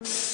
you